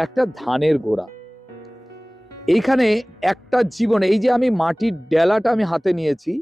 একটা ধানের গোড়া। এইখানে একটা জীবন, এই যে আমি মাটির ডেলাটা আমি হাতে নিয়েছি,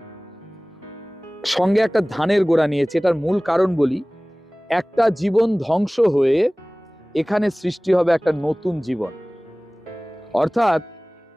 সঙ্গে একটা ধানের গোড়া নিয়েছি, এটার মূল কারণ বলি, একটা জীবন ধ্বংস হয়ে এখানে সৃষ্টি হবে একটা নতুন জীবন। অর্থাৎ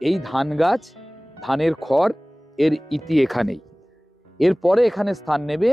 এই ধান গাছ, ধানের খড়, এর ইতি এখানেই। এরপরে এখানে স্থান নেবে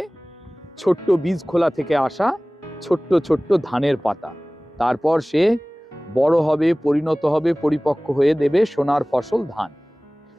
ছোট্ট বীজ খোলা থেকে আসা ছোট্ট ছোট্ট ধানের পাতা। তারপর সে বড় হবে, পরিণত হবে, পরিপক্ক হয়ে দেবে সোনার ফসল ধান।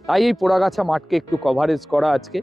তাই এই পোড়াগাছা মাঠকে একটু কভারেজ করা আজকে।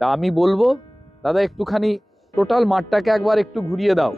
তা আমি বলব, দাদা একটুখানি টোটাল মাঠটাকে একবার একটু ঘুরিয়ে দাও,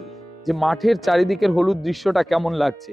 যে মাঠের চারিদিকের হলুদ দৃশ্যটা কেমন লাগছে।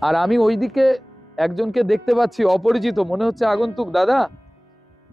আর আমি ওইদিকে একজনকে দেখতে পাচ্ছি, অপরিচিত, মনে হচ্ছে আগন্তুক, দাদা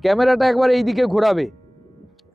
ক্যামেরাটা একবার এইদিকে ঘোরাবে।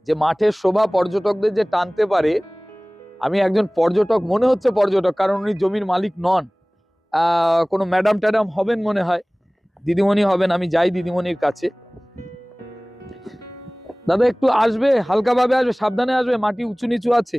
যে মাঠের শোভা পর্যটকদের যে টানতে পারে আমি একজন পর্যটক মনে হচ্ছে পর্যটক কারণ উনি জমির মালিক নন। কোনো ম্যাডাম ট্যাডাম হবেন মনে হয়। দিদিমণি হবেন আমি যাই দিদিমণির কাছে। দাদা একটু আসবে হালকাভাবে আসবে সাবধানে আসবে মাটি উঁচু নিচু আছে।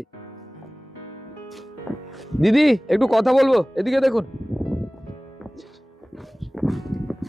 দিদি একটু কথা বলব এদিকে দেখুন।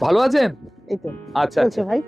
ভালো আছেন? এই আচ্ছা ভাই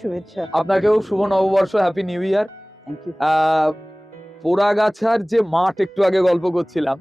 শুভেচ্ছা। আপনাকেও শুভ নববর্ষ হ্যাপি নিউ ইয়ার। পোড়াগাছার যে মাঠ একটু আগে গল্প করছিলাম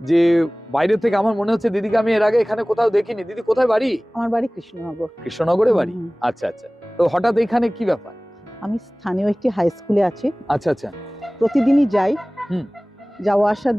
যে বাইরে থেকে আমার মনে হচ্ছে দিদিকে আমি এর আগে এখানে কোথাও দেখিনি। দিদি কোথায় বাড়ি? আমার বাড়ি কৃষ্ণনগর। কৃষ্ণনগরে বাড়ি। আচ্ছা আচ্ছা। তো হঠাৎ এখানে কি ব্যাপার? আমি স্থানীয় একটি হাই স্কুলে আছি। আচ্ছা আচ্ছা। প্রতিদিনই যাই। হুম। যাওয়া আসা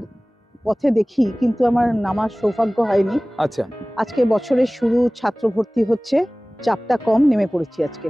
পথে দেখি কিন্তু আমার নামার সৌভাগ্য হয়নি। আচ্ছা। আজকে বছরের শুরু ছাত্র ভর্তি হচ্ছে। চাপটা কম নেমে পড়েছি আজকে।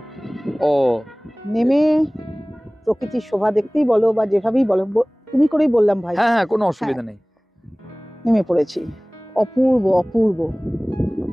ও। নেমে প্রকৃতির শোভা দেখতেই বলো বা যেভাবেই বলো তুমি করেই বললাম ভাই। হ্যাঁ হ্যাঁ কোনো অসুবিধা নেই। নেমে পড়েছি। অপূর্ব অপূর্ব।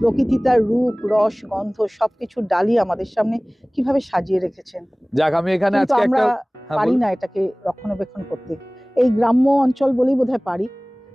প্রকৃতি তার রূপ রস গন্ধ সবকিছু ডালি আমাদের সামনে কীভাবে সাজিয়ে রেখেছেন। যাক আমি এখানে আজকে আমরা একটা হ্যাঁ, পারি না এটাকে রক্ষণাবেক্ষণ করতে। এই গ্রাম্য অঞ্চল বলেই বোধহয় পারি।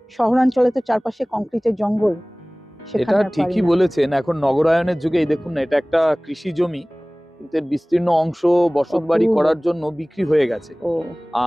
শহরাঞ্চলে তো চারপাশে কংক্রিটের জঙ্গল এটা ঠিকই বলেছেন। এখন নগরায়নের যুগে এই দেখুন না এটা একটা কৃষি জমি। বিস্তীর্ণ অংশ বসত বাড়ি করার জন্য বিক্রি হয়ে গেছে।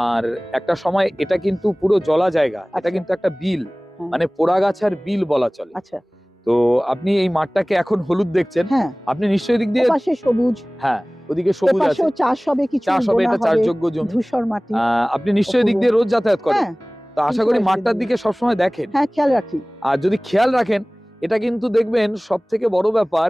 আর একটা সময় এটা কিন্তু পুরো জলা জায়গা এটা আচ্ছা। কিন্তু একটা বিল হ্যাঁ। মানে পোড়াগাছার বিল বলা চলে। আচ্ছা। তো আপনি এই মাঠটাকে এখন হলুদ দেখছেন হ্যাঁ। আপনি নিশ্চয়ই দিক দিয়ে ওপাশে সবুজ। হ্যাঁ ওদিকে সবুজ আছে। চাষ হবে কিছু চাষ হবে এটা চাষযোগ্য জমি। ধূসর মাটি। আপনি নিশ্চয়ই দিক দিয়ে রোজ যাতায়াত করেন। হ্যাঁ। তো আশা করি মাঠটার। দিকে সবসময় দেখেন। হ্যাঁ খেয়াল রাখি। আর যদি খেয়াল রাখেন এটা কিন্তু দেখবেন সব থেকে বড় ব্যাপার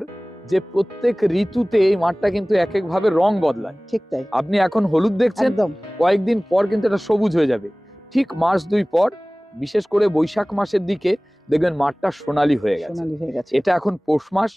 যে প্রত্যেক ঋতুতে এই মাঠটা কিন্তু এক এক ভাবে রং বদলায়। ঠিক তাই। আপনি এখন হলুদ দেখছেন কয়েকদিন পর কিন্তু এটা সবুজ হয়ে যাবে। ঠিক মাস দুই পর বিশেষ করে বৈশাখ মাসের দিকে দেখবেন মাঠটা সোনালী হয়ে গেছে। এটা এখন পৌষ মাস।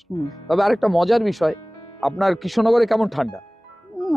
তবে আরেকটা মজার বিষয় আপনার কৃষ্ণনগরে কেমন ঠান্ডা?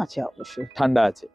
আছে অবশ্যই। ঠান্ডা আছে।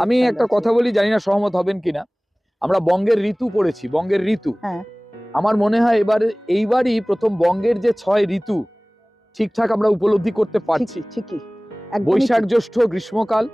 আমি একটা কথা বলি জানি না সহমত হবেন কিনা। আমরা বঙ্গের ঋতু পড়েছি বঙ্গের ঋতু। হ্যাঁ। আমার মনে হয় এবার এইবারই প্রথম বঙ্গের যে ছয় ঋতু ঠিকঠাক আমরা উপলব্ধি করতে পারছি। ঠিকই বৈশাখ জ্যৈষ্ঠ গ্রীষ্মকাল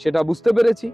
সেটা বুঝতে পেরেছি।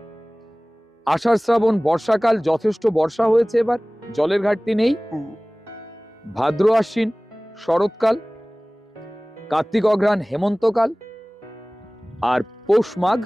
আষাঢ় শ্রাবণ বর্ষাকাল যথেষ্ট বর্ষা হয়েছে এবার জলের ঘাটতি নেই। হ্যাঁ। ভাদ্র আশ্বিন শরৎকাল কার্তিক অঘ্রাণ হেমন্তকাল আর পৌষ মাঘ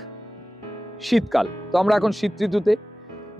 শীতকাল। তো আমরা এখন শীত ঋতুতে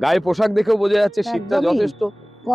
গায়ে পোশাক দেখেও বোঝা যাচ্ছে শীতটা যথেষ্ট।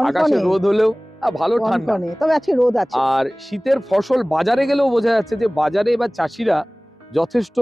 আকাশে রোদ হলেও ভালো ঠান্ডা। তবে আজকে রোদ আছে। আর শীতের ফসল বাজারে গেলেও বোঝা যাচ্ছে যে বাজারে এবার চাষিরা যথেষ্ট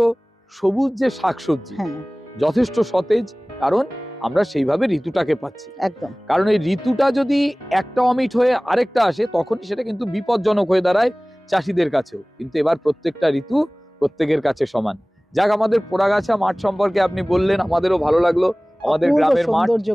সবুজ যে শাকসবজি হ্যাঁ। যথেষ্ট সতেজ কারণ আমরা সেইভাবে ঋতুটাকে পাচ্ছি। একদম। কারণ এই ঋতুটা যদি একটা অমিট হয়ে আরেকটা আসে তখনই সেটা কিন্তু বিপজ্জনক হয়ে দাঁড়ায় চাষিদের কাছেও। কিন্তু এবার প্রত্যেকটা ঋতু প্রত্যেকের কাছে সমান। যাক আমাদের পোড়াগাছা মাঠ সম্পর্কে আপনি বললেন আমাদেরও ভালো লাগল। আমাদের গ্রামের মাঠ। সৌন্দর্য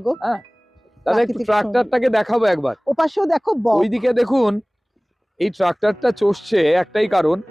তাহলে একটু ট্রাক্টরটাকে দেখাবো একবার। ওপাশেও দেখো বক। ওইদিকে দেখুন এই ট্রাক্টরটা চষছে একটাই কারণ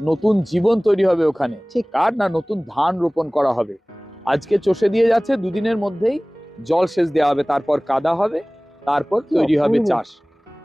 নতুন জীবন তৈরি হবে ওখানে। কার না নতুন ধান রোপণ করা হবে? আজকে চষে দিয়ে যাচ্ছে দুদিনের মধ্যেই জল সেচ দেওয়া হবে তারপর কাদা হবে তারপর তৈরি হবে চাষ।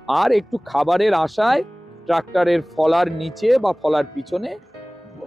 আর একটু খাবারের আশায় ট্রাক্টরের ফলার নিচে বা ফলার পিছনে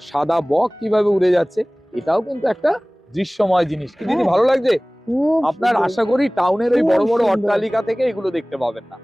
সাদা বক কীভাবে উড়ে যাচ্ছে এটাও কিন্তু একটা দৃশ্যময় জিনিস। কি দিদি হ্যাঁ। ভালো লাগছে? আপনার আশা করি টাউনের ওই বড় বড় অট্টালিকা থেকে এগুলো দেখতে পাবেন না।